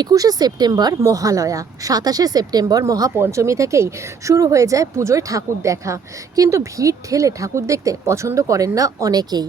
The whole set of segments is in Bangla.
একুশে সেপ্টেম্বর মহালয়া। সাতাশে সেপ্টেম্বর মহাপঞ্চমী থেকেই শুরু হয়ে যায় পুজোয় ঠাকুর দেখা। কিন্তু ভিড় ঠেলে ঠাকুর দেখতে পছন্দ করেন না অনেকেই।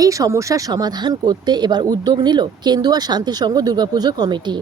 এই সমস্যার সমাধান করতে এবার উদ্যোগ নিল কেন্দুয়া শান্তিসংঘ দুর্গাপুজো কমিটি।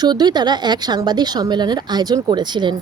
সদ্যই তারা এক সাংবাদিক সম্মেলনের আয়োজন করেছিলেন।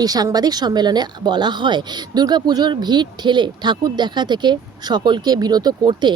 এই সাংবাদিক সম্মেলনে বলা হয় দুর্গাপুজোর ভিড় ঠেলে ঠাকুর দেখা থেকে সকলকে বিরত করতে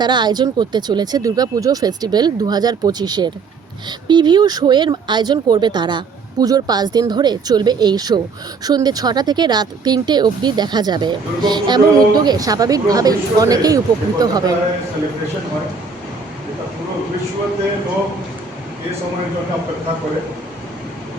তারা আয়োজন করতে চলেছে দুর্গাপুজো ফেস্টিভ্যাল দু হাজার পঁচিশের। পিভিউ শোয়ের আয়োজন করবে তারা। পুজোর পাঁচ দিন ধরে চলবে এই শো সন্ধ্যে ছটা থেকে রাত তিনটে অবধি দেখা যাবে। এমন উদ্যোগে স্বাভাবিকভাবেই অনেকেই উপকৃত করে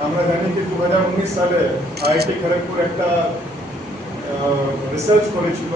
আমরা জানি যে দু হাজার উনিশ সালে আইআইটি খড়গপুর একটা রিসার্চ করেছিল।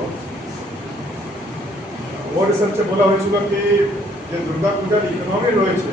ও রিসার্চে বলা হয়েছিল কি যে ইকোনমি রয়েছে।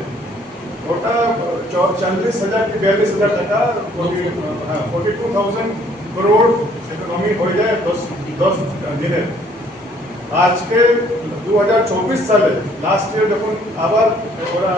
ওটা চল্লিশ হাজার কি বিয়াল্লিশ হাজার টাকা forty two thousand crore economy হয়ে যায় দশ দশ দিনের। আজকে দু হাজার চব্বিশ সালে লাস্ট ইয়ার যখন আবার ওরা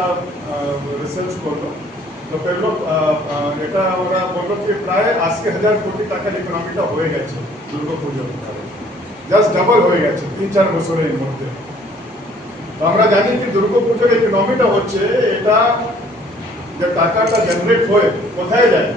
রিসার্চ করল, তো পেল এটা ওরা বলল কি প্রায় আজকে হাজার কোটি টাকার ইকোনমিটা হয়ে গেছে দুর্গা পুজোর জাস্ট ডাবল হয়ে গেছে, তিন চার বছরের মধ্যে। আমরা জানি কি দুর্গা পুজোর ইকোনমিটা হচ্ছে এটা যে টাকাটা জেনারেট হয়ে কোথায় যায়?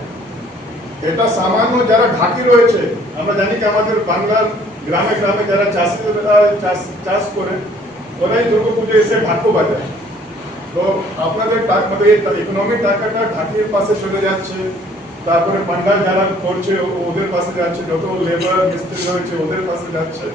এটা সামান্য যারা ঘাটি রয়েছে, আমরা জানি কি আমাদের বাংলার গ্রামে গ্রামে যারা চাষিরা চাষ চাষ করে, ওরাই দুর্গা পুজো এসে ভাগ্য বাজায়। তো আপনাদের মানে ইকোনমিক টাকাটা ঘাটির পাশে চলে যাচ্ছে, তারপরে পান্ডাল যারা করছে ওদের পাশে যাচ্ছে, যত লেবার মিস্ত্রি রয়েছে, ওদের পাশে যাচ্ছে,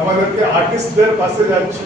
আমাদেরকে আর্টিস্টদের পাশে যাচ্ছে।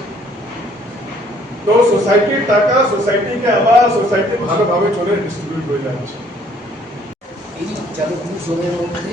তো সোসাইটির টাকা সোসাইটিকে আবার সোসাইটি ভালোভাবে চলে ডিস্ট্রিবিউট হয়ে যাচ্ছে। এই যাদবপুর জোনের মধ্যে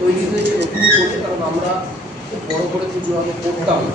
তৈরি হয়েছে নতুন করে, কারণ আমরা খুব বড় করে পুজো আগে করতাম। না।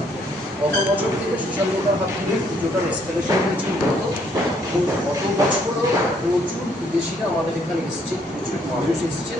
গত বছর থেকে সোশ্যাল মিডিয়ার হাত থেকে পুজোটার এস্কালেশন হয়েছে এবং গত বছরও প্রচুর বিদেশিরা আমাদের এখানে এসছে, প্রচুর মানুষ এসছে।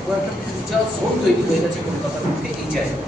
এবং একটা পূজা জোন তৈরি হয়ে গেছে কলকাতার মধ্যে, এই জায়গায়।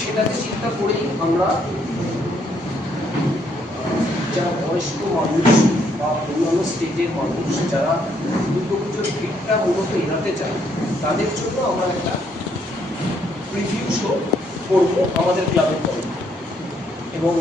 সেটাকে চিন্তা করেই আমরা যারা বয়স্ক মানুষ বা অন্যান্য স্টেটের মানুষ, যারা দুর্গাপুজোর ভিড়টা মূলত এড়াতে চায়, তাদের জন্য আমরা একটা প্রিভিউ শো করব আমাদের ক্লাবের তরফ এবং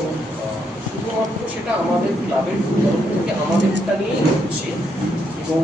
শুধুমাত্র সেটা আমাদের ক্লাবের তরফ থেকে আমাদেরটা নিয়েই হচ্ছে। এবং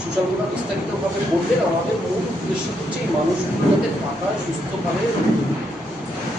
সুশান্তরা বিস্তারিতভাবে বললেন আমাদের মূল উদ্দেশ্য হচ্ছে এই মানুষগুলো যাতে থাকা সুস্থভাবে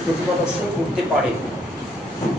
প্রতিমা করতে পারে।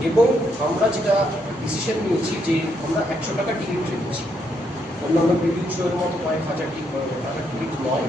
এবং আমরা যেটা ডিসিশন নিয়েছি যে আমরা একশো টাকা টিকিট রেখেছি। অন্যান্য প্রিভিউ শোয়ের মতো কয়েক হাজার টাকা টিকিট নয়।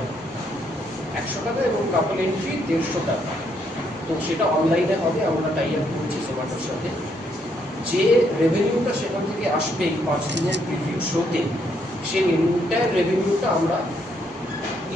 একশো টাকা এবং কাপল এন্ট্রি দেড়শো টাকা। তো সেটা অনলাইনে হবে, আমরা টাই আপ করেছি জোম্যাটোর সাথে। যে রেভিনিউটা সেখান থেকে আসবে এই পাঁচ দিনের প্রিভিউ শোতে সেই এন্টায়ার রেভিনিউটা আমরা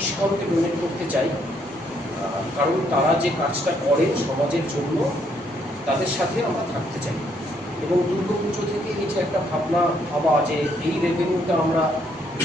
ইস্কনকে ডোনেট করতে চাই। কারণ তারা যে কাজটা করে সমাজের জন্য তাদের সাথে আমরা থাকতে চাই। এবং দুর্গাপুজো থেকে এই যে একটা ভাবনা, ভাবা যে এই রেভিনিউটা আমরা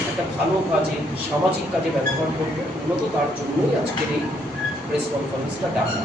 একটা ভালো কাজে, সামাজিক কাজে ব্যবহার করব। মূলত তার জন্যই আজকের এই প্রেস কনফারেন্সটা ডাকা।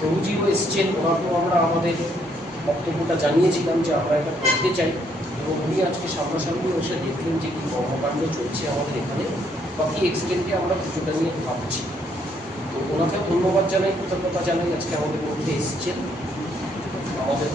প্রভুজিও এসছেন, ওনাকেও আমরা আমাদের বক্তব্যটা জানিয়েছিলাম যে আমরা এটা করতে চাই। এবং উনি আজকে সামনাসামনি এসে দেখলেন যে কী কর্মকাণ্ড চলছে আমাদের এখানে, বা কী এক্সটেন্টে আমরা পুজোটা নিয়ে ভাবছি। ওনাকে ধন্যবাদ জানাই, কৃতজ্ঞতা জানাই আজকে আমাদের মধ্যে এসেছেন। আমাদের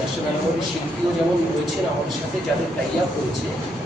শিল্পীও যেমন রয়েছেন আমাদের সাথে, যাদের টাই আপ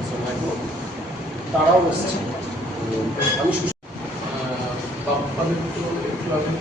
জোম্যাটো তারাও এসেছেন। আমি একটু আগে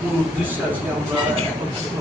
কোন উদ্দেশ্যে আজকে আমরা একত্রিত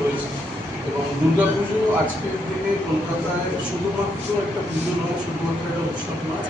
এবং দুর্গাপুজো আজকের দিনে কলকাতায় শুধুমাত্র একটা পুজো নয়, শুধুমাত্র একটা উৎসব নয়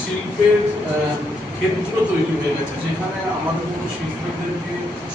শিল্পের ক্ষেত্র তৈরি হয়ে গেছে। যেখানে আমাদের মতো শিল্পীদেরকে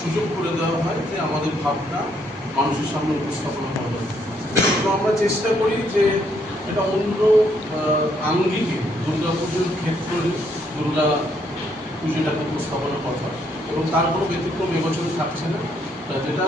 সুযোগ করে দেওয়া হয় যে আমাদের ভাবনা মানুষের সামনে উপস্থাপন করা হয়। তো আমরা চেষ্টা করি যে এটা অন্য আঙ্গিকে দুর্গাপুজোর ক্ষেত্রে দুর্গা পুজোটাকে উপস্থাপনা কথা এবং তার কোনো ব্যতিক্রম এবছর থাকছে না। যেটা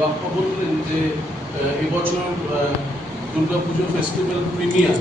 বাপ্পা বললেন যে এবছর দুর্গা পুজো ফেস্টিভ্যাল প্রিমিয়ার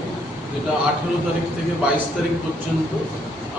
যেটা আঠেরো তারিখ থেকে বাইশ তারিখ পর্যন্ত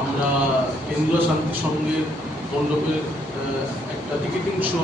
আমরা কেন্দ্রীয় শান্তি সংঘের মণ্ডপের টিকিটিং শো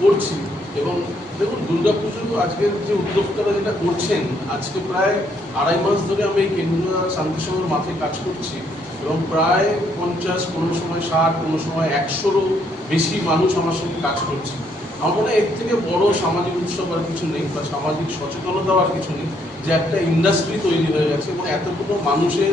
করছি। এবং দেখুন দুর্গাপুজো আজকের যে উদ্যোক্তারা যেটা করছেন, আজকে প্রায় আড়াই মাস ধরে আমি এই কেন্দ্রীয় শান্তিসভার মাঠে কাজ করছি এবং প্রায় পঞ্চাশ কোনো সময় ষাট কোনো সময় একশোরও বেশি মানুষ আমার সঙ্গে কাজ করছে। আমার মনে হয় এর থেকে বড় সামাজিক উৎসব আর কিছু নেই বা সামাজিক সচেতনতা আর কিছু নেই, যে একটা ইন্ডাস্ট্রি তৈরি হয়ে গেছে এবং এতগুলো মানুষের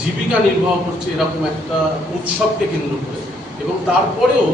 জীবিকা নির্বাহ করছে এরকম একটা উৎসবকে কেন্দ্র করে। এবং তারপরেও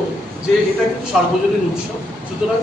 যে এটা কিন্তু সার্বজনীন উৎসব সুতরাং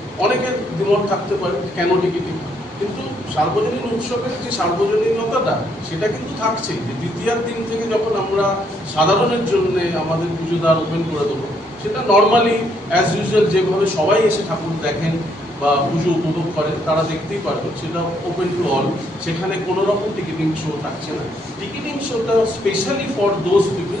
অনেকের দ্বিমত থাকতে পারে কেন টিকিটিং কিন্তু সার্বজনীন উৎসবের যে সার্বজনীনতাটা, সেটা কিন্তু থাকছেই। যে দ্বিতীয়ার দিন থেকে যখন আমরা সাধারণের জন্য আমাদের পুজো দ্বার ওপেন করে দেবো, সেটা নর্মালি অ্যাজ ইউজুয়াল যেভাবে সবাই এসে ঠাকুর দেখেন বা পুজো উপভোগ করেন, তারা দেখতেই পারবেন। সেটা ওপেন টু অল সেখানে কোনো রকম টিকিটিং শো থাকছে না। টিকিটিং শোটা স্পেশালি ফর দোজ পিপল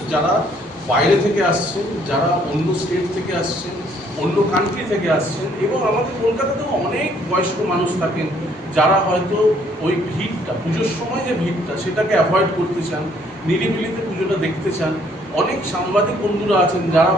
যারা বাইরে থেকে আসছেন, যারা অন্য স্টেট থেকে আসছেন, অন্য কান্ট্রি থেকে আসছেন, এবং আমাদের কলকাতাতেও অনেক বয়স্ক মানুষ থাকেন, যারা হয়তো ওই ভিড়টা, পুজোর সময় যে ভিড়টা, সেটাকে অ্যাভয়েড করতে চান, নিরিবিলিতে পুজোটা দেখতে চান। অনেক সাংবাদিক বন্ধুরা আছেন যারা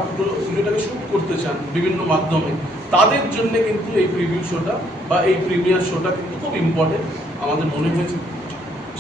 পুজোটাকে শ্যুট করতে চান বিভিন্ন মাধ্যমে। তাদের জন্য কিন্তু এই প্রিভিউ শোটা বা এই প্রিমিয়ার শোটা কিন্তু খুব ইম্পর্টেন্ট আমাদের মনে হয়েছে।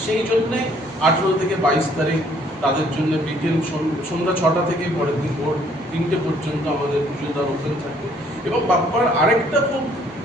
সেই জন্যে আঠেরো থেকে বাইশ তারিখ তাদের জন্য বিকেল সন- সন্ধ্যা ছটা থেকে পরের দিন ভোর তিনটে পর্যন্ত আমাদের পুজো দ্বার ওপেন থাকবে। এবং বাপ্পার আরেকটা খুব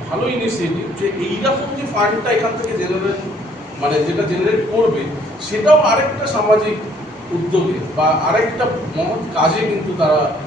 ভালো ইনিশিয়েটিভ যে এইরকম যে ফান্ডটা এখান থেকে জেনারেট মানে যেটা জেনারেট করবে, সেটাও আরেকটা সামাজিক উদ্যোগে বা আরেকটা মহৎ কাজে কিন্তু তারা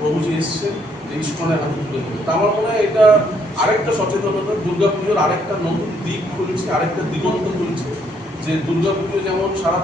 প্রভুজি এসছেন যে ইস্কনের হাতে তুলে দেবে। তা আমার মনে হয় এটা আরেকটা সচেতনতা, দুর্গাপুজোর আরেকটা নতুন দিক খুলছে, আরেকটা দিগন্ত খুলছে। যে দুর্গাপুজো যেমন সারা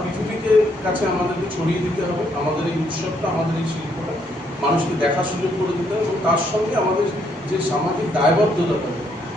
পৃথিবীকে কাছে আমাদেরকে ছড়িয়ে দিতে হবে, আমাদের এই উৎসবটা, আমাদের এই শিল্পটা মানুষকে দেখার সুযোগ করে দিতে হবে এবং তার সঙ্গে আমাদের যে সামাজিক দায়বদ্ধতা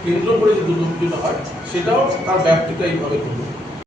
কেন্দ্র করে যে দুর্গাপুজোটা হয়, সেটাও তার ব্যাপ্তিটা এইভাবে করবে।